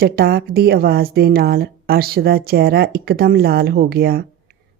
ਚਟਾਕ ਦੀ ਆਵਾਜ਼ ਦੇ ਨਾਲ ਅਰਸ਼ ਦਾ ਚਿਹਰਾ ਇੱਕਦਮ ਲਾਲ ਹੋ ਗਿਆ।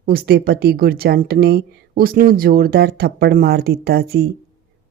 ਉਸਦੇ ਪਤੀ ਗੁਰਜੰਟ ਨੇ ਉਸ ਨੂੰ ਜ਼ੋਰਦਾਰ ਥੱਪੜ ਮਾਰ ਦਿੱਤਾ ਸੀ।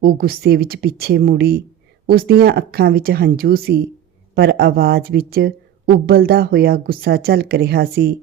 ਉਹ ਗੁੱਸੇ ਵਿੱਚ ਪਿੱਛੇ ਮੁੜੀ। ਉਸ ਦੀਆਂ ਅੱਖਾਂ ਵਿੱਚ ਹੰਝੂ ਸੀ, ਪਰ ਆਵਾਜ਼ ਵਿੱਚ ਉੱਬਲਦਾ ਹੋਇਆ ਗੁੱਸਾ ਝਲਕ ਰਿਹਾ ਸੀ।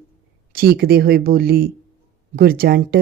ਚੀਕਦੇ ਹੋਏ ਬੋਲੀ, ਗੁਰਜੰਟ,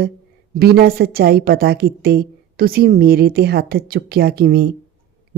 ਬਿਨਾਂ ਸੱਚਾਈ ਪਤਾ ਕੀਤੇ ਤੁਸੀਂ ਮੇਰੇ ਤੇ ਹੱਥ ਚੁੱਕਿਆ ਕਿਵੇਂ?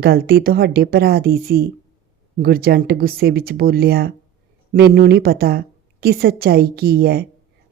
ਗਲਤੀ ਤੁਹਾਡੇ ਭਰਾ ਦੀ ਸੀ। ਗੁਰਜੰਟ ਗੁੱਸੇ ਵਿੱਚ ਬੋਲਿਆ, ਮੈਨੂੰ ਨਹੀਂ ਪਤਾ ਕਿ ਸੱਚਾਈ ਕੀ ਹੈ,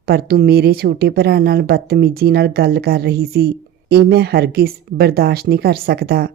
ਪਰ ਤੂੰ ਮੇਰੇ ਛੋਟੇ ਭਰਾ ਨਾਲ ਬਦਤਮੀਜ਼ੀ ਨਾਲ ਗੱਲ ਕਰ ਰਹੀ ਸੀ। ਇਹ ਮੈਂ ਹਰਗਿਜ਼ ਬਰਦਾਸ਼ਤ ਨਹੀਂ ਕਰ ਸਕਦਾ।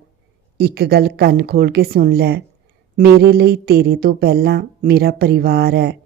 ਇੱਕ ਗੱਲ ਕੰਨ ਖੋਲ ਕੇ ਸੁਣ ਲੈ, ਮੇਰੇ ਲਈ ਤੇਰੇ ਤੋਂ ਪਹਿਲਾਂ ਮੇਰਾ ਪਰਿਵਾਰ ਹੈ।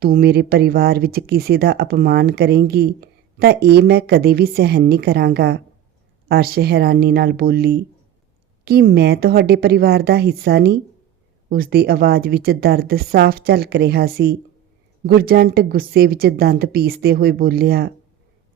ਤੂੰ ਮੇਰੇ ਪਰਿਵਾਰ ਵਿੱਚ ਕਿਸੇ ਦਾ ਅਪਮਾਨ ਕਰੇਂਗੀ, ਤਾਂ ਇਹ ਮੈਂ ਕਦੇ ਵੀ ਸਹਿਨ ਨਹੀਂ ਕਰਾਂਗਾ। ਅਰਸ਼ ਹੈਰਾਨੀ ਨਾਲ ਬੋਲੀ, ਕਿ ਮੈਂ ਤੁਹਾਡੇ ਪਰਿਵਾਰ ਦਾ ਹਿੱਸਾ ਨਹੀਂ? ਉਸ ਦੀ ਆਵਾਜ਼ ਵਿੱਚ ਦਰਦ ਸਾਫ਼ ਝਲਕ ਰਿਹਾ ਸੀ। ਗੁਰਜੰਟ ਗੁੱਸੇ ਵਿੱਚ ਦੰਦ ਪੀਸਦੇ ਹੋਏ ਬੋਲਿਆ,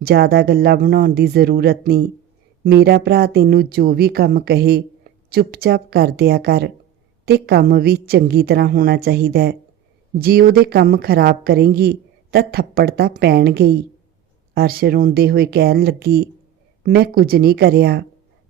ਜ਼ਿਆਦਾ ਗੱਲਾਂ ਬਣਾਉਣ ਦੀ ਜ਼ਰੂਰਤ ਨਹੀਂ। ਮੇਰਾ ਭਰਾ ਤੈਨੂੰ ਜੋ ਵੀ ਕੰਮ ਕਹੇ, ਚੁੱਪਚਾਪ ਕਰ ਦਿਆ ਕਰ ਤੇ ਕੰਮ ਵੀ ਚੰਗੀ ਤਰ੍ਹਾਂ ਹੋਣਾ ਚਾਹੀਦਾ ਹੈ। ਜੇ ਉਹਦੇ ਕੰਮ ਖਰਾਬ ਕਰੇਂਗੀ ਤਾਂ ਥੱਪੜ ਤਾਂ ਪੈਣ ਗਈ ਅਰਸ਼ ਰੋਂਦੇ ਹੋਏ ਕਹਿਣ ਲੱਗੀ, ਮੈਂ ਕੁਝ ਨਹੀਂ ਕਰਿਆ।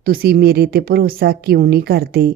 ਤੁਸੀਂ ਮੇਰੇ ਤੇ ਭਰੋਸਾ ਕਿਉਂ ਨਹੀਂ ਕਰਦੇ?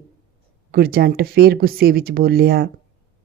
ਗੁਰਜੰਟ ਫੇਰ ਗੁੱਸੇ ਵਿੱਚ ਬੋਲਿਆ,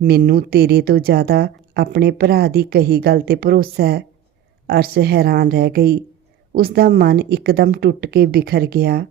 ਮੈਨੂੰ ਤੇਰੇ ਤੋਂ ਜ਼ਿਆਦਾ ਆਪਣੇ ਭਰਾ ਦੀ ਕਹੀ ਗੱਲ ਤੇ ਭਰੋਸਾ ਹੈ। ਅਰਸ਼ ਹੈਰਾਨ ਰਹਿ ਗਈ। ਉਸ ਦਾ ਮਨ ਇੱਕਦਮ ਟੁੱਟ ਕੇ ਬਿਖਰ ਗਿਆ।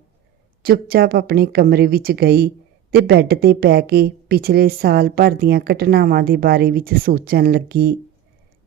ਚੁੱਪਚਾਪ ਆਪਣੇ ਕਮਰੇ ਵਿੱਚ ਗਈ ਤੇ ਬੈੱਡ ਤੇ ਪੈ ਕੇ ਪਿਛਲੇ ਸਾਲ ਭਰ ਦੀਆਂ ਘਟਨਾਵਾਂ ਦੇ ਬਾਰੇ ਵਿੱਚ ਸੋਚਣ ਲੱਗੀ।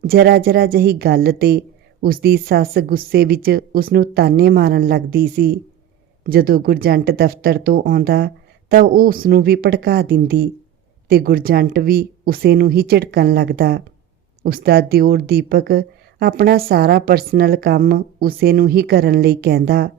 ਜਰਾ ਜਰਾ ਜਹੀ ਗੱਲ ਤੇ ਉਸ ਦੀ ਸੱਸ ਗੁੱਸੇ ਵਿੱਚ ਉਸ ਨੂੰ ਤਾਨੇ ਮਾਰਨ ਲੱਗਦੀ ਸੀ। ਜਦੋਂ ਗੁਰਜੰਟ ਦਫ਼ਤਰ ਤੋਂ ਆਉਂਦਾ ਤਾਂ ਉਹ ਉਸ ਨੂੰ ਵੀ ਭੜਕਾ ਦਿੰਦੀ ਤੇ ਗੁਰਜੰਟ ਵੀ ਉਸੇ ਨੂੰ ਹੀ ਝਿੜਕਣ ਲੱਗਦਾ। ਉਸ ਦਾ ਦਿਓਰ ਦੀਪਕ ਆਪਣਾ ਸਾਰਾ ਪਰਸਨਲ ਕੰਮ ਉਸੇ ਨੂੰ ਹੀ ਕਰਨ ਲਈ ਕਹਿੰਦਾ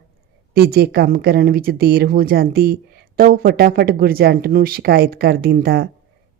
ਤੇ ਜੇ ਕੰਮ ਕਰਨ ਵਿੱਚ ਦੇਰ ਹੋ ਜਾਂਦੀ ਤਾਂ ਉਹ ਫਟਾਫਟ ਗੁਰਜੰਟ ਨੂੰ ਸ਼ਿਕਾਇਤ ਕਰ ਦਿੰਦਾ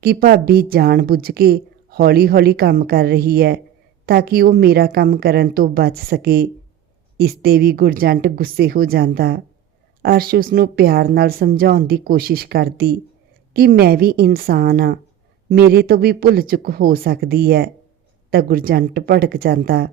ਕਿ ਭਾਬੀ ਜਾਣ-ਬੁੱਝ ਕੇ ਹੌਲੀ-ਹੌਲੀ ਕੰਮ ਕਰ ਰਹੀ ਹੈ ਤਾਂ ਕਿ ਉਹ ਮੇਰਾ ਕੰਮ ਕਰਨ ਤੋਂ ਬਚ ਸਕੇ। ਇਸ ਤੇ ਵੀ ਗੁਰਜੰਟ ਗੁੱਸੇ ਹੋ ਜਾਂਦਾ। ਅਰਸ਼ ਉਸ ਨੂੰ ਪਿਆਰ ਨਾਲ ਸਮਝਾਉਣ ਦੀ ਕੋਸ਼ਿਸ਼ ਕਰਦੀ ਕਿ ਮੈਂ ਵੀ ਇਨਸਾਨ ਆ ਮੇਰੇ ਤੋਂ ਵੀ ਭੁੱਲ ਚੁੱਕ ਹੋ ਸਕਦੀ ਹੈ। ਤਾਂ ਗੁਰਜੰਟ ਭੜਕ ਜਾਂਦਾ,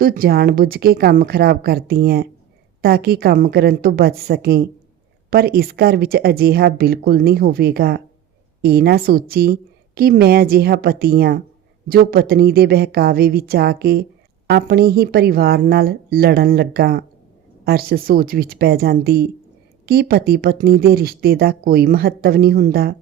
ਤੂੰ ਜਾਣਬੁੱਝ ਕੇ ਕੰਮ ਖਰਾਬ ਕਰਦੀ ਹੈ ਤਾਂ ਕਿ ਕੰਮ ਕਰਨ ਤੋਂ ਬਚ ਸਕੇ? ਪਰ ਇਸ ਘਰ ਵਿੱਚ ਅਜਿਹਾ ਬਿਲਕੁਲ ਨਹੀਂ ਹੋਵੇਗਾ। ਇਹ ਨਾ ਸੋਚੀ ਕਿ ਮੈਂ ਅਜਿਹਾ ਪਤੀ ਹਾਂ, ਜੋ ਪਤਨੀ ਦੇ ਬਹਿਕਾਵੇ ਵਿੱਚ ਆ ਕੇ ਆਪਣੇ ਹੀ ਪਰਿਵਾਰ ਨਾਲ ਲੜਨ ਲੱਗਾ। ਅਰਸ਼ ਸੋਚ ਵਿੱਚ ਪੈ ਜਾਂਦੀ, ਕਿ ਪਤੀ ਪਤਨੀ ਦੇ ਰਿਸ਼ਤੇ ਦਾ ਕੋਈ ਮਹੱਤਵ ਨਹੀਂ ਹੁੰਦਾ?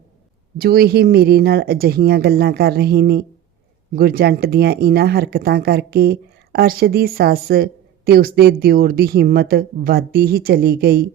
ਜੋ ਇਹ ਮੇਰੇ ਨਾਲ ਅਜਹੀਆਂ ਗੱਲਾਂ ਕਰ ਰਹੇ ਨੇ। ਗੁਰਜੰਟ ਦੀਆਂ ਇਹਨਾਂ ਹਰਕਤਾਂ ਕਰਕੇ ਅਰਸ਼ ਦੀ ਸੱਸ ਤੇ ਉਸਦੇ ਦਿਓਰ ਦੀ ਹਿੰਮਤ ਵੱਧਦੀ ਹੀ ਚਲੀ ਗਈ।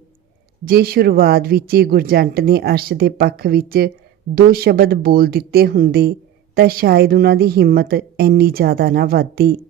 ਜੇ ਸ਼ੁਰੂਆਤ ਵਿੱਚ ਹੀ ਗੁਰਜੰਟ ਨੇ ਅਰਸ਼ ਦੇ ਪੱਖ ਵਿੱਚ ਦੋ ਸ਼ਬਦ ਬੋਲ ਦਿੱਤੇ ਹੁੰਦੇ, ਤਾਂ ਸ਼ਾਇਦ ਉਹਨਾਂ ਦੀ ਹਿੰਮਤ ਇੰਨੀ ਜ਼ਿਆਦਾ ਨਾ ਵੱਧਦੀ।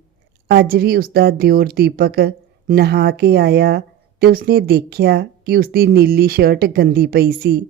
ਅੱਜ ਵੀ ਉਸਦਾ ਦਿਓਰ ਦੀਪਕ ਨਹਾ ਕੇ ਆਇਆ ਤੇ ਉਸਨੇ ਦੇਖਿਆ ਕਿ ਉਸਦੀ ਨੀਲੀ ਸ਼ਰਟ ਗੰਦੀ ਪਈ ਸੀ।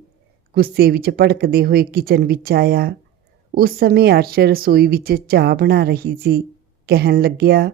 ਗੁੱਸੇ ਵਿੱਚ ਭੜਕਦੇ ਹੋਏ ਕਿਚਨ ਵਿੱਚ ਆਇਆ। ਉਸ ਸਮੇਂ ਅਰਸ਼ ਰਸੋਈ ਵਿੱਚ ਚਾਹ ਬਣਾ ਰਹੀ ਸੀ। ਕਹਿਣ ਲੱਗਿਆ,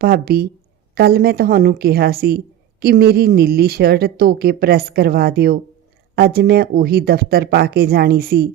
ਭਾਬੀ ਕੱਲ ਮੈਂ ਤੁਹਾਨੂੰ ਕਿਹਾ ਸੀ ਕਿ ਮੇਰੀ ਨੀਲੀ ਸ਼ਰਟ ਧੋ ਕੇ ਪ੍ਰੈਸ ਕਰਵਾ ਦਿਓ। ਅੱਜ ਮੈਂ ਉਹੀ ਦਫ਼ਤਰ ਪਾ ਕੇ ਜਾਣੀ ਸੀ।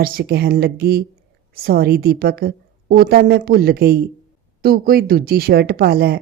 ਅਰਸ਼ ਕਹਿਣ ਲੱਗੀ ਸੌਰੀ ਦੀਪਕ, ਉਹ ਤਾਂ ਮੈਂ ਭੁੱਲ ਗਈ। ਤੂੰ ਕੋਈ ਦੂਜੀ ਸ਼ਰਟ ਪਾ ਲੈ।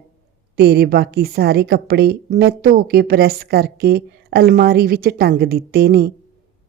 ਤੇਰੇ ਬਾਕੀ ਸਾਰੇ ਕੱਪੜੇ ਮੈਂ ਧੋ ਕੇ ਪ੍ਰੈਸ ਕਰਕੇ ਅਲਮਾਰੀ ਵਿੱਚ ਟੰਗ ਦਿੱਤੇ ਨੇ।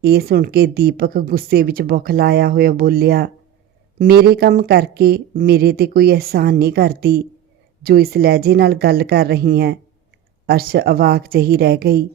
ਇਹ ਸੁਣ ਕੇ ਦੀਪਕ ਗੁੱਸੇ ਵਿੱਚ ਬੁਖਲਾਇਆ ਹੋਇਆ ਬੋਲਿਆ, ਮੇਰੇ ਕੰਮ ਕਰਕੇ ਮੇਰੇ ਤੇ ਕੋਈ ਅਹਿਸਾਨ ਨਹੀਂ ਕਰਦੀ ਜੋ ਇਸ ਲਹਿਜੇ ਨਾਲ ਗੱਲ ਕਰ ਰਹੀ ਹੈ। ਅਰਸ਼ ਅਵਾਕ ਜਹੀ ਰਹਿ ਗਈ।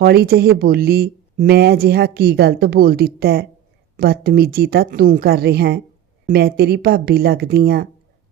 ਹੌਲੀ ਜਿਹੇ ਬੋਲੀ, ਮੈਂ ਅਜਿਹਾ ਕੀ ਗਲਤ ਬੋਲ ਦਿੱਤਾ ਹੈ? ਬਦਤਮੀਜੀ ਤਾਂ ਤੂੰ ਕਰ ਰਿਹਾ ਹੈ। ਮੈਂ ਤੇਰੀ ਭਾਬੀ ਲੱਗਦੀ ਆ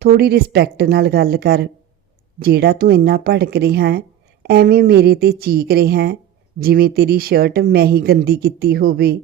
ਥੋੜੀ ਰਿਸਪੈਕਟ ਨਾਲ ਗੱਲ ਕਰ। ਜਿਹੜਾ ਤੂੰ ਇੰਨਾ ਭੜਕ ਰਿਹਾ ਹੈ, ਐਵੇਂ ਮੇਰੇ ਤੇ ਚੀਕ ਰਿਹਾ ਹੈ, ਜਿਵੇਂ ਤੇਰੀ ਸ਼ਰਟ ਮੈਂ ਹੀ ਗੰਦੀ ਕੀਤੀ ਹੋਵੇ।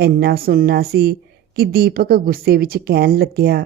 ਇੰਨਾ ਸੁਣਨਾ ਸੀ ਕਿ ਦੀਪਕ ਗੁੱਸੇ ਵਿੱਚ ਕਹਿਣ ਲੱਗਿਆ,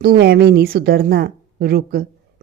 ਤੂੰ ਐਵੇਂ ਨਹੀਂ ਸੁਧਰਨਾ, ਰੁਕ,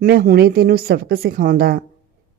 ਮੈਂ ਹੁਣੇ ਤੈਨੂੰ ਸਬਕ ਸਿਖਾਉਂਦਾ।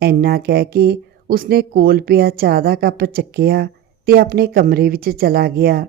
ਇੰਨਾ ਕਹਿ ਕੇ ਉਸਨੇ ਕੋਲ ਪਿਆ ਚਾਹ ਦਾ ਕੱਪ ਚੱਕਿਆ ਤੇ ਆਪਣੇ ਕਮਰੇ ਵਿੱਚ ਚਲਾ ਗਿਆ।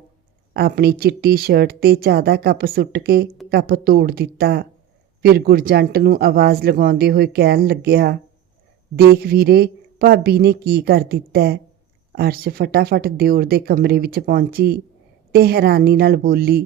ਆਪਣੀ ਚਿੱਟੀ ਸ਼ਰਟ ਤੇ ਚਾਹ ਦਾ ਕੱਪ ਸੁੱਟ ਕੇ ਕੱਪ ਤੋੜ ਦਿੱਤਾ। ਫਿਰ ਗੁਰਜੰਟ ਨੂੰ ਆਵਾਜ਼ ਲਗਾਉਂਦੇ ਹੋਏ ਕਹਿਣ ਲੱਗਿਆ, ਦੇਖ ਵੀਰੇ, ਭਾਬੀ ਨੇ ਕੀ ਕਰ ਦਿੱਤਾ ਹੈ? ਅਰਸ਼ ਫਟਾਫਟ ਦਿਓਰ ਦੇ ਕਮਰੇ ਵਿੱਚ ਪਹੁੰਚੀ ਤੇ ਹੈਰਾਨੀ ਨਾਲ ਬੋਲੀ,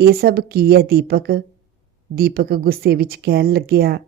ਇਹ ਸਭ ਕੀ ਹੈ ਦੀਪਕ? ਦੀਪਕ ਗੁੱਸੇ ਵਿੱਚ ਕਹਿਣ ਲੱਗਿਆ,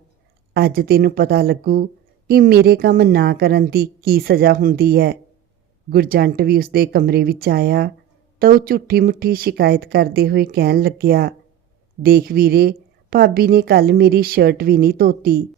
ਅੱਜ ਤੈਨੂੰ ਪਤਾ ਲੱਗੂ ਕਿ ਮੇਰੇ ਕੰਮ ਨਾ ਕਰਨ ਦੀ ਕੀ ਸਜ਼ਾ ਹੁੰਦੀ ਹੈ। ਗੁਰਜੰਟ ਵੀ ਉਸਦੇ ਕਮਰੇ ਵਿੱਚ ਆਇਆ ਤਾਂ ਉਹ ਝੂਠੀ ਮੁੱਠੀ ਸ਼ਿਕਾਇਤ ਕਰਦੇ ਹੋਏ ਕਹਿਣ ਲੱਗਿਆ, ਦੇਖ ਵੀਰੇ ਭਾਬੀ ਨੇ ਕੱਲ ਮੇਰੀ ਸ਼ਰਟ ਵੀ ਨਹੀਂ ਧੋਤੀ।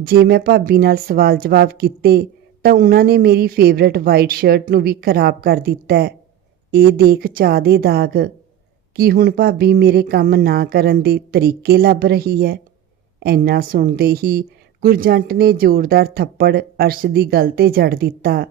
ਜੇ ਮੈਂ ਭਾਬੀ ਨਾਲ ਸਵਾਲ ਜਵਾਬ ਕੀਤੇ, ਤਾਂ ਉਹਨਾਂ ਨੇ ਮੇਰੀ ਫੇਵਰਟ ਵਾਈਟ ਸ਼ਰਟ ਨੂੰ ਵੀ ਖਰਾਬ ਕਰ ਦਿੱਤਾ ਇਹ ਦੇਖ ਚਾਹ ਦੇ ਦਾਗ, ਕਿ ਹੁਣ ਭਾਬੀ ਮੇਰੇ ਕੰਮ ਨਾ ਕਰਨ ਦੇ ਤਰੀਕੇ ਲੱਭ ਰਹੀ ਹੈ। ਐਨਾ ਸੁਣਦੇ ਹੀ ਗੁਰਜੰਟ ਨੇ ਜ਼ੋਰਦਾਰ ਥੱਪੜ ਅਰਸ਼ ਦੀ ਗੱਲ ਤੇ ਜੜ ਦਿੱਤਾ।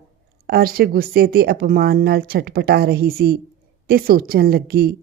ਅਰਸ਼ ਗੁੱਸੇ ਤੇ ਅਪਮਾਨ ਨਾਲ ਛਟਪਟਾ ਰਹੀ ਸੀ ਤੇ ਸੋਚਣ ਲੱਗੀ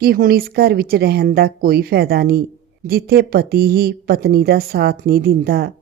ਕਿ ਹੁਣ ਇਸ ਘਰ ਵਿੱਚ ਰਹਿਣ ਦਾ ਕੋਈ ਫਾਇਦਾ ਨਹੀਂ। ਜਿੱਥੇ ਪਤੀ ਹੀ ਪਤਨੀ ਦਾ ਸਾਥ ਨਹੀਂ ਦਿੰਦਾ,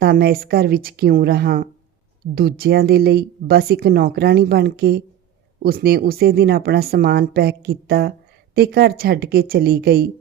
ਤਾਂ ਮੈਂ ਇਸ ਘਰ ਵਿੱਚ ਕਿਉਂ ਰਹਾ? ਦੂਜਿਆਂ ਦੇ ਲਈ ਬਸ ਇੱਕ ਨੌਕਰਾਨੀ ਬਣ ਕੇ, ਉਸਨੇ ਉਸੇ ਦਿਨ ਆਪਣਾ ਸਮਾਨ ਪੈਕ ਕੀਤਾ ਤੇ ਘਰ ਛੱਡ ਕੇ ਚਲੀ ਗਈ।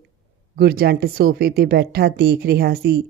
ਗੁਰਜੰਟ ਸੋਫੇ ਤੇ ਬੈਠਾ ਦੇਖ ਰਿਹਾ ਸੀ,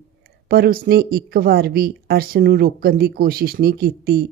ਪਰ ਉਸਨੇ ਇੱਕ ਵਾਰ ਵੀ ਅਰਸ਼ ਨੂੰ ਰੋਕਣ ਦੀ ਕੋਸ਼ਿਸ਼ ਨਹੀਂ ਕੀਤੀ।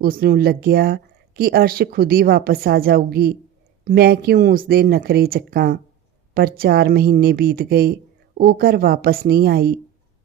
ਉਸ ਨੂੰ ਲੱਗਿਆ ਕਿ ਅਰਸ਼ ਖੁਦ ਹੀ ਵਾਪਸ ਆ ਜਾਊਗੀ। ਮੈਂ ਕਿਉਂ ਉਸਦੇ ਨਖਰੇ ਚੱਕਾਂ? ਪਰ 4 ਮਹੀਨੇ ਬੀਤ ਗਏ ਉਹ ਘਰ ਵਾਪਸ ਨਹੀਂ ਆਈ।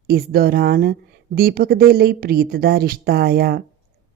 ਇਸ ਦੌਰਾਨ ਦੀਪਕ ਦੇ ਲਈ ਪ੍ਰੀਤ ਦਾ ਰਿਸ਼ਤਾ ਆਇਆ।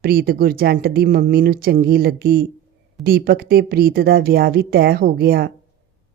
ਪ੍ਰੀਤ ਗੁਰਜੰਟ ਦੀ ਮੰਮੀ ਨੂੰ ਚੰਗੀ ਲੱਗੀ। ਦੀਪਕ ਤੇ ਪ੍ਰੀਤ ਦਾ ਵਿਆਹ ਵੀ ਤੈਅ ਹੋ ਗਿਆ।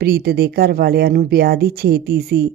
ਪ੍ਰੀਤ ਦੇ ਘਰ ਵਾਲਿਆਂ ਨੂੰ ਵਿਆਹ ਦੀ ਛੇਤੀ ਸੀ।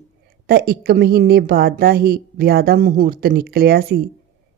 ਤਾਂ ਇੱਕ ਮਹੀਨੇ ਬਾਅਦ ਦਾ ਹੀ ਵਿਆਹ ਦਾ ਮਹੂਰਤ ਨਿਕਲਿਆ ਸੀ।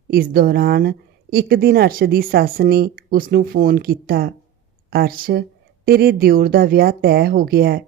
ਇਸ ਦੌਰਾਨ ਇੱਕ ਦਿਨ ਅਰਸ਼ ਦੀ ਸੱਸ ਨੇ ਉਸ ਨੂੰ ਫੋਨ ਕੀਤਾ। ਅਰਸ਼, ਤੇਰੇ ਦਿਓਰ ਦਾ ਵਿਆਹ ਤੈਅ ਹੋ ਗਿਆ।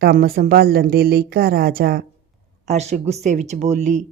ਕੰਮ ਸੰਭਾਲਣ ਦੇ ਲਈ ਘਰ ਆ ਜਾ। ਅਰਸ਼ ਗੁੱਸੇ ਵਿੱਚ ਬੋਲੀ,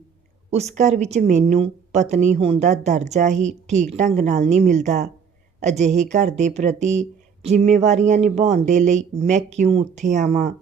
ਉਸ ਘਰ ਵਿੱਚ ਮੈਨੂੰ ਪਤਨੀ ਹੋਣ ਦਾ ਦਰਜਾ ਹੀ ਠੀਕ ਢੰਗ ਨਾਲ ਨਹੀਂ ਮਿਲਦਾ। ਅਜਿਹੇ ਘਰ ਦੇ ਪ੍ਰਤੀ ਜ਼ਿੰਮੇਵਾਰੀਆਂ ਨਿਭਾਉਣ ਦੇ ਲਈ ਮੈਂ ਕਿਉਂ ਉੱਥੇ ਆਵਾਂ?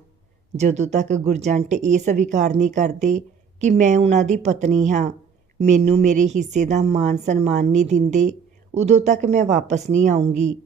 ਜਦੋਂ ਤੱਕ ਗੁਰਜੰਟ ਇਹ ਸਵੀਕਾਰ ਨਹੀਂ ਕਰਦੇ ਕਿ ਮੈਂ ਉਹਨਾਂ ਦੀ ਪਤਨੀ ਹਾਂ, ਮੈਨੂੰ ਮੇਰੇ ਹਿੱਸੇ ਦਾ ਮਾਨ ਸਨਮਾਨ ਨਹੀਂ ਦਿੰਦੇ, ਉਦੋਂ ਤੱਕ ਮੈਂ ਵਾਪਸ ਨਹੀਂ ਆਉਂਗੀ।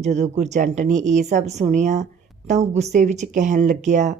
ਜਦੋਂ ਗੁਰਜੰਟ ਨੇ ਇਹ ਸਭ ਸੁਣਿਆ ਤਾਂ ਉਹ ਗੁੱਸੇ ਵਿੱਚ ਕਹਿਣ ਲੱਗਿਆ,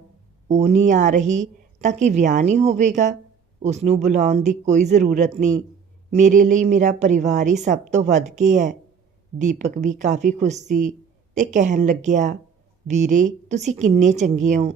ਉਹ ਨਹੀਂ ਆ ਰਹੀ। ਤਾਂ ਕਿ ਵਿਆਹ ਨਹੀਂ ਹੋਵੇਗਾ। ਉਸ ਨੂੰ ਬੁਲਾਉਣ ਦੀ ਕੋਈ ਜ਼ਰੂਰਤ ਨਹੀਂ। ਮੇਰੇ ਲਈ ਮੇਰਾ ਪਰਿਵਾਰ ਹੀ ਸਭ ਤੋਂ ਵੱਧ ਕੇ ਹੈ। ਦੀਪਕ ਵੀ ਕਾਫੀ ਖੁਸ਼ ਸੀ ਤੇ ਕਹਿਣ ਲੱਗਿਆ, ਵੀਰੇ, ਤੁਸੀਂ ਕਿੰਨੇ ਚੰਗੇ ਹੋ,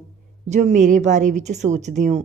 ਜੋ ਮੇਰੇ ਬਾਰੇ ਵਿੱਚ ਸੋਚਦੇ ਹੋ।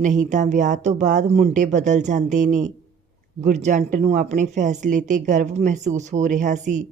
ਨਹੀਂ ਤਾਂ ਵਿਆਹ ਤੋਂ ਬਾਅਦ ਮੁੰਡੇ ਬਦਲ ਜਾਂਦੇ ਨੇ। ਗੁਰਜੰਟ ਨੂੰ ਆਪਣੇ ਫੈਸਲੇ ਤੇ ਗਰਵ ਮਹਿਸੂਸ ਹੋ ਰਿਹਾ ਸੀ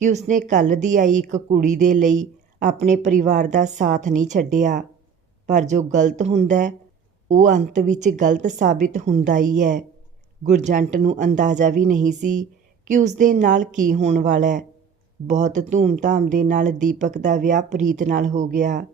ਕਿ ਉਸਨੇ ਕੱਲ ਦੀ ਆਈ ਇੱਕ ਕੁੜੀ ਦੇ ਲਈ ਆਪਣੇ ਪਰਿਵਾਰ ਦਾ ਸਾਥ ਨਹੀਂ ਛੱਡਿਆ। ਪਰ ਜੋ ਗਲਤ ਹੁੰਦਾ ਉਹ ਅੰਤ ਵਿੱਚ ਗਲਤ ਸਾਬਿਤ ਹੁੰਦਾ ਹੀ ਹੈ। ਗੁਰਜੰਟ ਨੂੰ ਅੰਦਾਜ਼ਾ ਵੀ ਨਹੀਂ ਸੀ ਕਿ ਉਸ ਦੇ ਨਾਲ ਕੀ ਹੋਣ ਵਾਲਾ ਹੈ। ਬਹੁਤ ਧੂਮ-ਧਾਮ ਦੇ ਨਾਲ ਦੀਪਕ ਦਾ ਵਿਆਹ ਪ੍ਰੀਤ ਨਾਲ ਹੋ ਗਿਆ।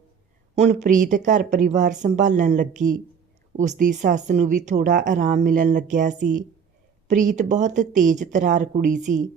ਹੁਣ ਪ੍ਰੀਤ ਘਰ ਪਰਿਵਾਰ ਸੰਭਾਲਣ ਲੱਗੀ। ਉਸ ਦੀ ਸੱਸ ਨੂੰ ਵੀ ਥੋੜਾ ਆਰਾਮ ਮਿਲਣ ਲੱਗਿਆ ਸੀ। ਪ੍ਰੀਤ ਬਹੁਤ ਤੇਜ਼ ਤਰਾਰ ਕੁੜੀ ਸੀ।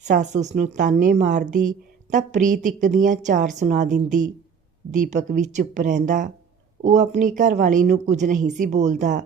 ਸੱਸ ਉਸ ਨੂੰ ਤਾਨੇ ਮਾਰਦੀ ਤਾਂ ਪ੍ਰੀਤ ਇੱਕ ਦੀਆਂ ਚਾਰ ਸੁਣਾ ਦਿੰਦੀ। ਦੀਪਕ ਵੀ ਚੁੱਪ ਰਹਿੰਦਾ। ਉਹ ਆਪਣੀ ਘਰਵਾਲੀ ਨੂੰ ਕੁਝ ਨਹੀਂ ਸੀ ਬੋਲਦਾ।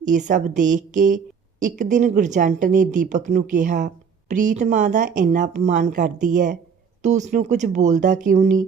ਇਹ ਸਭ ਦੇਖ ਕੇ ਇੱਕ ਦਿਨ ਗੁਰਜੰਟ ਨੇ ਦੀਪਕ ਨੂੰ ਕਿਹਾ, ਪ੍ਰੀਤ ਮਾਂ ਦਾ ਇੰਨਾ ਅਪਮਾਨ ਕਰਦੀ ਹੈ ਤੂੰ ਉਸ ਨੂੰ ਕੁਝ ਬੋਲਦਾ ਕਿਉਂ ਨਹੀਂ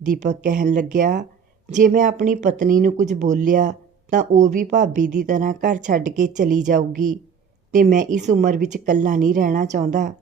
ਦੀਪਕ ਕਹਿਣ ਲੱਗਿਆ, ਜੇ ਮੈਂ ਆਪਣੀ ਪਤਨੀ ਨੂੰ ਕੁਝ ਬੋਲਿਆ, ਤਾਂ ਉਹ ਵੀ ਭਾਬੀ ਦੀ ਤਰ੍ਹਾਂ ਘਰ ਛੱਡ ਕੇ ਚਲੀ ਜਾਊਗੀ ਤੇ ਮੈਂ ਇਸ ਉਮਰ ਵਿੱਚ ਇਕੱਲਾ ਨਹੀਂ ਰਹਿਣਾ ਚਾਹੁੰਦਾ।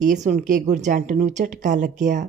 ਇਹ ਸੁਣ ਕੇ ਗੁਰਜੰਟ ਨੂੰ ਝਟਕਾ ਲੱਗਿਆ।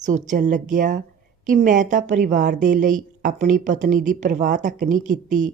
ਸੋਚਣ ਲੱਗਿਆ ਕਿ ਮੈਂ ਤਾਂ ਪਰਿਵਾਰ ਦੇ ਲਈ ਆਪਣੀ ਪਤਨੀ ਦੀ ਪਰਵਾਹ ਤੱਕ ਨਹੀਂ ਕੀਤੀ,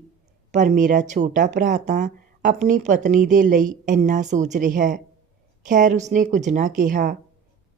ਪਰ ਮੇਰਾ ਛੋਟਾ ਭਰਾ ਤਾਂ ਆਪਣੀ ਪਤਨੀ ਦੇ ਲਈ ਇੰਨਾ ਸੋਚ ਰਿਹਾ ਹੈ। ਖੈਰ, ਉਸਨੇ ਕੁਝ ਨਾ ਕਿਹਾ।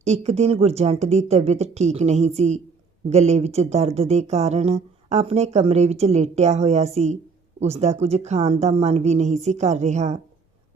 ਇੱਕ ਦਿਨ ਗੁਰਜੰਟ ਦੀ ਤਬੀਅਤ ਠੀਕ ਨਹੀਂ ਸੀ। ਗਲੇ ਵਿੱਚ ਦਰਦ ਦੇ ਕਾਰਨ ਆਪਣੇ ਕਮਰੇ ਵਿੱਚ ਲੇਟਿਆ ਹੋਇਆ ਸੀ। ਉਸ ਦਾ ਕੁਝ ਖਾਣ ਦਾ ਮਨ ਵੀ ਨਹੀਂ ਸੀ ਕਰ ਰਿਹਾ।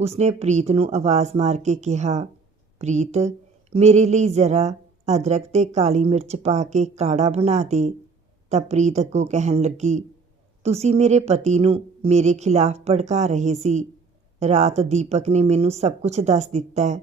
ਉਸਨੇ ਪ੍ਰੀਤ ਨੂੰ ਆਵਾਜ਼ ਮਾਰ ਕੇ ਕਿਹਾ, ਪ੍ਰੀਤ, ਮੇਰੇ ਲਈ ਜ਼ਰਾ ਅਦਰਕ ਤੇ ਕਾਲੀ ਮਿਰਚ ਪਾ ਕੇ ਕਾੜਾ ਬਣਾ ਦੇ। ਤਾਂ ਪ੍ਰੀਤ ਅੱਗੋਂ ਕਹਿਣ ਲੱਗੀ, ਤੁਸੀਂ ਮੇਰੇ ਪਤੀ ਨੂੰ ਮੇਰੇ ਖਿਲਾਫ ਭੜਕਾ ਰਹੇ ਸੀ। ਰਾਤ ਦੀਪਕ ਨੇ ਮੈਨੂੰ ਸਭ ਕੁਝ ਦੱਸ ਦਿੱਤਾ ਹੈ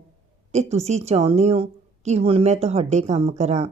ਤੇ ਤੁਸੀਂ ਚਾਹੁੰਦੇ ਹੋ ਕਿ ਹੁਣ ਮੈਂ ਤੁਹਾਡੇ ਕੰਮ ਕਰਾਂ।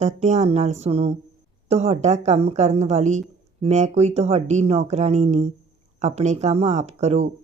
ਤਾਂ ਧਿਆਨ ਨਾਲ ਸੁਣੋ, ਤੁਹਾਡਾ ਕੰਮ ਕਰਨ ਵਾਲੀ ਮੈਂ ਕੋਈ ਤੁਹਾਡੀ ਨੌਕਰਾਨੀ ਨਹੀਂ। ਆਪਣੇ ਕੰਮ ਆਪ ਕਰੋ।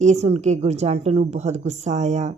ਇਹ ਸੁਣ ਕੇ ਗੁਰਜੰਟ ਨੂੰ ਬਹੁਤ ਗੁੱਸਾ ਆਇਆ।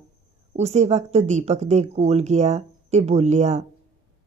ਉਸੇ ਵਕਤ ਦੀਪਕ ਦੇ ਕੋਲ ਗਿਆ ਤੇ ਬੋਲਿਆ,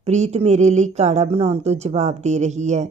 ਪ੍ਰੀਤ ਮੇਰੇ ਲਈ ਕਾੜਾ ਬਣਾਉਣ ਤੋਂ ਜਵਾਬ ਦੇ ਰਹੀ ਹੈ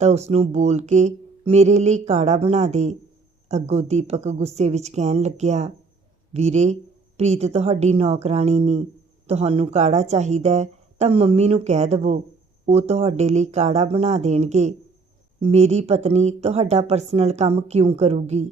ਤਾਂ ਉਸਨੂੰ ਬੋਲ ਕੇ ਮੇਰੇ ਲਈ ਕਾੜਾ ਬਣਾ ਦੇ। ਅੱਗੋਂ ਦੀਪਕ ਗੁੱਸੇ ਵਿੱਚ ਕਹਿਣ ਲੱਗਿਆ, ਵੀਰੇ, ਪ੍ਰੀਤ ਤੁਹਾਡੀ ਨੌਕਰਾਣੀ ਨਹੀਂ, ਤੁਹਾਨੂੰ ਕਾੜਾ ਚਾਹੀਦਾ ਤਾਂ ਮੰਮੀ ਨੂੰ ਕਹਿ ਦਵੋ, ਉਹ ਤੁਹਾਡੇ ਲਈ ਕਾੜਾ ਬਣਾ ਦੇਣਗੇ। ਮੇਰੀ ਪਤਨੀ ਤੁਹਾਡਾ ਪਰਸਨਲ ਕੰਮ ਕਿਉਂ ਕਰੂਗੀ?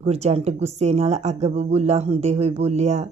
ਗੁਰਜੰਟ ਗੁੱਸੇ ਨਾਲ ਅੱਗ ਬਬੂਲਾ ਹੁੰਦੇ ਹੋਏ ਬੋਲਿਆ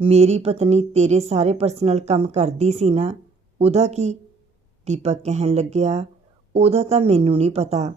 ਮੇਰੀ ਪਤਨੀ ਤੇਰੇ ਸਾਰੇ ਪਰਸਨਲ ਕੰਮ ਕਰਦੀ ਸੀ ਨਾ, ਉਹਦਾ ਕੀ? ਦੀਪਕ ਕਹਿਣ ਲੱਗਿਆ, ਉਹਦਾ ਤਾਂ ਮੈਨੂੰ ਨਹੀਂ ਪਤਾ।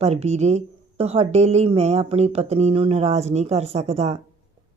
ਪਰ ਵੀਰੇ, ਤੁਹਾਡੇ ਲਈ ਮੈਂ ਆਪਣੀ ਪਤਨੀ ਨੂੰ ਨਾਰਾਜ਼ ਨਹੀਂ ਕਰ ਸਕਦਾ।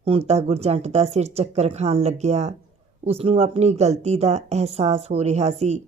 ਹੁਣ ਤਾਂ ਗੁਰਜੰਟ ਦਾ ਸਿਰ ਚੱਕਰ ਖਾਣ ਲੱਗਿਆ। ਉਸ ਨੂੰ ਆਪਣੀ ਗਲਤੀ ਦਾ ਅਹਿਸਾਸ ਹੋ ਰਿਹਾ ਸੀ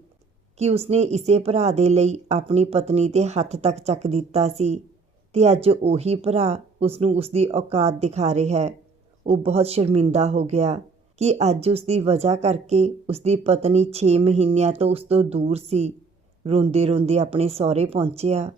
ਕਿ ਉਸਨੇ ਇਸੇ ਭਰਾ ਦੇ ਲਈ ਆਪਣੀ ਪਤਨੀ ਤੇ ਹੱਥ ਤੱਕ ਚੱਕ ਦਿੱਤਾ ਸੀ ਤੇ ਅੱਜ ਉਹੀ ਭਰਾ ਉਸ ਨੂੰ ਉਸਦੀ ਔਕਾਤ ਦਿਖਾ ਰਿਹਾ ਹੈ। ਉਹ ਬਹੁਤ ਸ਼ਰਮਿੰਦਾ ਹੋ ਗਿਆ ਕਿ ਅੱਜ ਉਸ ਦੀ ਵਜ੍ਹਾ ਕਰਕੇ ਉਸ ਦੀ ਪਤਨੀ 6 ਮਹੀਨਿਆਂ ਤੋਂ ਉਸ ਤੋਂ ਦੂਰ ਸੀ। ਰੋਂਦੇ ਰੋਂਦੇ ਆਪਣੇ ਸਹੁਰੇ ਪਹੁੰਚਿਆ।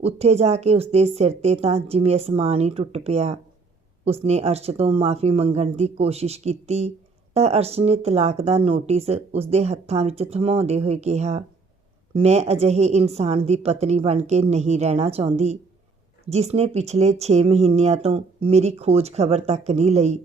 ਉੱਥੇ ਜਾ ਕੇ ਉਸ ਦੇ ਸਿਰ ਤੇ ਤਾਂ ਜਿਵੇਂ ਅਸਮਾਨ ਹੀ ਟੁੱਟ ਪਿਆ। ਉਸਨੇ ਅਰਸ਼ ਤੋਂ ਮਾਫੀ ਮੰਗਣ ਦੀ ਕੋਸ਼ਿਸ਼ ਕੀਤੀ ਤਾਂ ਅਰਸ਼ ਨੇ ਤਲਾਕ ਦਾ ਨੋਟਿਸ ਉਸ ਦੇ ਹੱਥਾਂ ਵਿੱਚ ਥਮਾਉਂਦੇ ਹੋਏ ਕਿਹਾ, ਮੈਂ ਅਜਿਹੇ ਇਨਸਾਨ ਦੀ ਪਤਨੀ ਬਣ ਕੇ ਨਹੀਂ ਰਹਿਣਾ ਚਾਹੁੰਦੀ। ਜਿਸ ਨੇ ਪਿਛਲੇ 6 ਮਹੀਨਿਆਂ ਤੋਂ ਮੇਰੀ ਖੋਜ ਖਬਰ ਤੱਕ ਨਹੀਂ ਲਈ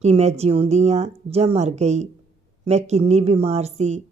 ਕਿ ਮੈਂ ਜਿਉਂਦੀ ਹਾਂ ਜਾਂ ਮਰ ਗਈ। ਮੈਂ ਕਿੰਨੀ ਬਿਮਾਰ ਸੀ।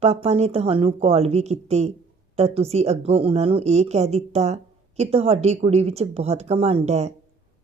ਪਾਪਾ ਨੇ ਤੁਹਾਨੂੰ ਕਾਲ ਵੀ ਕੀਤੇ, ਤਾਂ ਤੁਸੀਂ ਅੱਗੋਂ ਉਹਨਾਂ ਨੂੰ ਇਹ ਕਹਿ ਦਿੱਤਾ ਕਿ ਤੁਹਾਡੀ ਕੁੜੀ ਵਿੱਚ ਬਹੁਤ ਘਮੰਡ ਹੈ।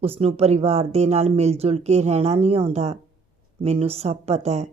ਉਸ ਨੂੰ ਪਰਿਵਾਰ ਦੇ ਨਾਲ ਮਿਲ ਜੁਲ ਕੇ ਰਹਿਣਾ ਨਹੀਂ ਆਉਂਦਾ। ਮੈਨੂੰ ਸਭ ਪਤਾ ਹੈ।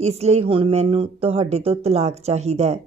ਇਸ ਲਈ ਹੁਣ ਮੈਨੂੰ ਤੁਹਾਡੇ ਤੋਂ ਤਲਾਕ ਚਾਹੀਦਾ ਹੈ।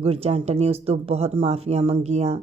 ਗੁਰਜੰਟ ਨੇ ਉਸ ਤੋਂ ਬਹੁਤ ਮਾਫੀਆਂ ਮੰਗੀਆਂ।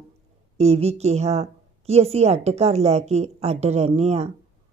ਇਹ ਵੀ ਕਿਹਾ ਕਿ ਅਸੀਂ ਅੱਡ ਘਰ ਲੈ ਕੇ ਅੱਡ ਰਹਿੰਦੇ ਹਾਂ।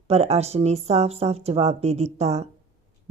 ਪਰ ਅਰਸ਼ ਨੇ ਸਾਫ਼-ਸਾਫ਼ ਜਵਾਬ ਦੇ ਦਿੱਤਾ।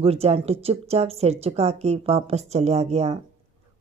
ਗੁਰਜੰਟ ਚੁੱਪਚਾਪ ਸਿਰ ਝੁਕਾ ਕੇ ਵਾਪਸ ਚਲਿਆ ਗਿਆ।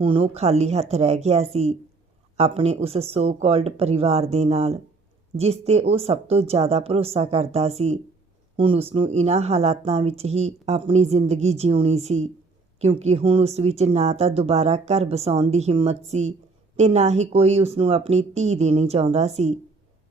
ਹੁਣ ਉਹ ਖਾਲੀ ਹੱਥ ਰਹਿ ਗਿਆ ਸੀ, ਆਪਣੇ ਉਸ ਸੋ ਕਾਲਡ ਪਰਿਵਾਰ ਦੇ ਨਾਲ, ਜਿਸ ਤੇ ਉਹ ਸਭ ਤੋਂ ਜ਼ਿਆਦਾ ਭਰੋਸਾ ਕਰਦਾ ਸੀ। ਹੁਣ ਉਸ ਨੂੰ ਇਨ੍ਹਾਂ ਹਾਲਾਤਾਂ ਵਿੱਚ ਹੀ ਆਪਣੀ ਜ਼ਿੰਦਗੀ ਜਿਉਣੀ ਸੀ, ਕਿਉਂਕਿ ਹੁਣ ਉਸ ਵਿੱਚ ਨਾ ਤਾਂ ਦੁਬਾਰਾ ਘਰ ਬਸਾਉਣ ਦੀ ਹਿੰਮਤ ਸੀ ਤੇ ਨਾ ਹੀ ਕੋਈ ਉਸ ਨੂੰ ਆਪਣੀ ਧੀ ਦੇਣੀ ਚਾਹੁੰਦਾ ਸੀ।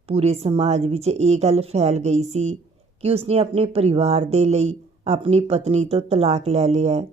ਪੂਰੇ ਸਮਾਜ ਵਿੱਚ ਇਹ ਗੱਲ ਫੈਲ ਗਈ ਸੀ ਕਿ ਉਸਨੇ ਆਪਣੇ ਪਰਿਵਾਰ ਦੇ ਲਈ ਆਪਣੀ ਪਤਨੀ ਤੋਂ ਤਲਾਕ ਲੈ ਲਿਆ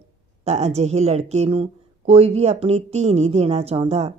ਤਾਂ ਅਜਿਹੇ ਲੜਕੇ ਨੂੰ ਕੋਈ ਵੀ ਆਪਣੀ ਧੀ ਨਹੀਂ ਦੇਣਾ ਚਾਹੁੰਦਾ।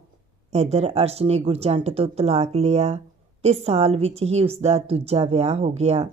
ਇੱਧਰ ਅਰਸ਼ ਨੇ ਗੁਰਜੰਟ ਤੋਂ ਤਲਾਕ ਲਿਆ ਤੇ ਸਾਲ ਵਿੱਚ ਹੀ ਉਸ ਦਾ ਦੂਜਾ ਵਿਆਹ ਹੋ ਗਿਆ।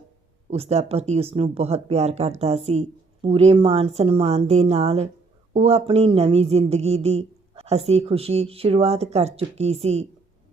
ਉਸ ਦਾ ਪਤੀ ਉਸ ਨੂੰ ਬਹੁਤ ਪਿਆਰ ਕਰਦਾ ਸੀ। ਪੂਰੇ ਮਾਨ ਸਨਮਾਨ ਦੇ ਨਾਲ ਉਹ ਆਪਣੀ ਨਵੀਂ ਜ਼ਿੰਦਗੀ ਦੀ ਹਸੀ ਖੁਸ਼ੀ ਸ਼ੁਰੂਆਤ ਕਰ ਚੁੱਕੀ ਸੀ।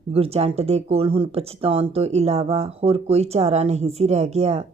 ਗੁਰਜੰਟ ਦੇ ਕੋਲ ਹੁਣ ਪਛਤਾਉਣ ਤੋਂ ਇਲਾਵਾ ਹੋਰ ਕੋਈ ਚਾਰਾ ਨਹੀਂ ਸੀ ਰਹਿ ਗਿਆ।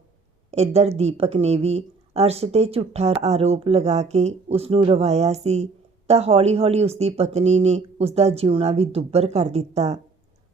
ਇੱਧਰ ਦੀਪਕ ਨੇ ਵੀ ਅਰਸ਼ ਤੇ ਝੂਠਾ ਆਰੋਪ ਲਗਾ ਕੇ ਉਸ ਨੂੰ ਰਵਾਇਆ ਸੀ ਤਾਂ ਹੌਲੀ-ਹੌਲੀ ਉਸ ਦੀ ਪਤਨੀ ਨੇ ਉਸ ਦਾ ਜਿਉਣਾ ਵੀ ਦੁੱਬਰ ਕਰ ਦਿੱਤਾ।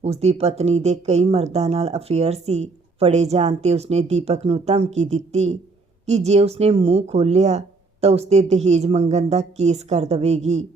ਉਸ ਦੀ ਪਤਨੀ ਦੇ ਕਈ ਮਰਦਾਂ ਨਾਲ ਅਫੇਅਰ ਸੀ। ਫੜੇ ਜਾਣ ਤੇ ਉਸਨੇ ਦੀਪਕ ਨੂੰ ਧਮਕੀ ਦਿੱਤੀ ਕਿ ਜੇ ਉਸਨੇ ਮੂੰਹ ਖੋਲ੍ਹਿਆ ਤਾਂ ਉਸਦੇ ਦਹੇਜ ਮੰਗਣ ਦਾ ਕੇਸ ਕਰ ਦਵੇਗੀ।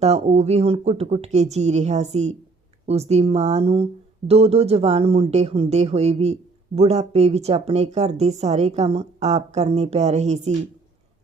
ਤਾਂ ਉਹ ਵੀ ਹੁਣ ਘੁੱਟ-ਘੁੱਟ ਕੇ ਜੀ ਰਿਹਾ ਸੀ। ਉਸ ਦੀ ਮਾਂ ਨੂੰ ਦੋ ਦੋ ਜਵਾਨ ਮੁੰਡੇ ਹੁੰਦੇ ਹੋਏ ਵੀ ਬੁਢਾਪੇ ਵਿੱਚ ਆਪਣੇ ਘਰ ਦੇ ਸਾਰੇ ਕੰਮ ਆਪ ਕਰਨੇ ਪੈ ਰਹੇ ਸੀ।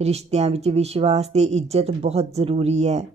ਰਿਸ਼ਤਿਆਂ ਵਿੱਚ ਵਿਸ਼ਵਾਸ ਤੇ ਇੱਜ਼ਤ ਬਹੁਤ ਜ਼ਰੂਰੀ ਹੈ।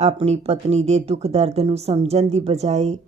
ਆਪਣੀ ਪਤਨੀ ਦੇ ਦੁੱਖ ਦਰਦ ਨੂੰ ਸਮਝਣ ਦੀ ਬਜਾਏ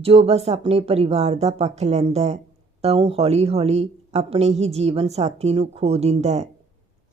ਜੋ ਬਸ ਆਪਣੇ ਪਰਿਵਾਰ ਦਾ ਪੱਖ ਲੈਂਦਾ ਹੈ, ਤਾਂ ਉਹ ਹੌਲੀ-ਹੌਲੀ ਆਪਣੇ ਹੀ ਜੀਵਨ ਸਾਥੀ ਨੂੰ ਖੋ ਦਿੰਦਾ ਹੈ।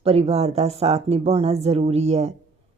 ਪਰਿਵਾਰ ਦਾ ਸਾਥ ਨਿਭਾਉਣਾ ਜ਼ਰੂਰੀ ਹੈ,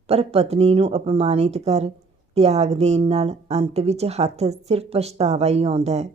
ਪਰ ਪਤਨੀ ਨੂੰ ਅਪਮਾਨਿਤ ਕਰ ਤਿਆਗ ਦੇਣ ਨਾਲ ਅੰਤ ਵਿੱਚ ਹੱਥ ਸਿਰਫ ਪਛਤਾਵਾ ਹੀ ਆਉਂਦਾ ਹੈ।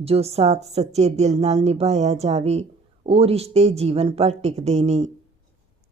ਜੋ ਸਾਥ ਸੱਚੇ ਦਿਲ ਨਾਲ ਨਿਭਾਇਆ ਜਾਵੇ, ਉਹ ਰਿਸ਼ਤੇ ਜੀਵਨ ਭਰ ਟਿਕਦੇ ਨੇ।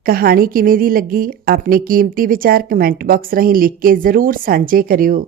ਕਹਾਣੀ ਕਿਵੇਂ ਦੀ ਲੱਗੀ? ਆਪਣੇ ਕੀਮਤੀ ਵਿਚਾਰ ਕਮੈਂਟ ਬਾਕਸ ਰਾਹੀਂ ਲਿਖ ਕੇ ਜ਼ਰੂਰ ਸਾਂਝੇ ਕਰਿਓ।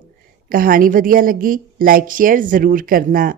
ਕਹਾਣੀ ਵਧੀਆ ਲੱਗੀ, ਲਾਈਕ, ਸ਼ੇਅਰ ਜ਼ਰੂਰ ਕਰਨਾ।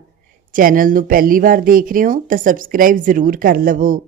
ਚੈਨਲ ਨੂੰ ਪਹਿਲੀ ਵਾਰ ਦੇਖ ਰਹੇ ਹੋ ਤਾਂ ਸਬਸਕ੍ਰਾਈਬ ਜ਼ਰੂਰ ਕਰ ਲਵੋ।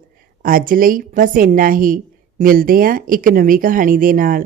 ਅੱਜ ਲਈ ਬਸ ਇੰਨਾ ਹੀ। ਮਿਲਦੇ ਹਾਂ ਇੱਕ ਨਵੀਂ ਕਹਾਣੀ ਦੇ ਨਾਲ।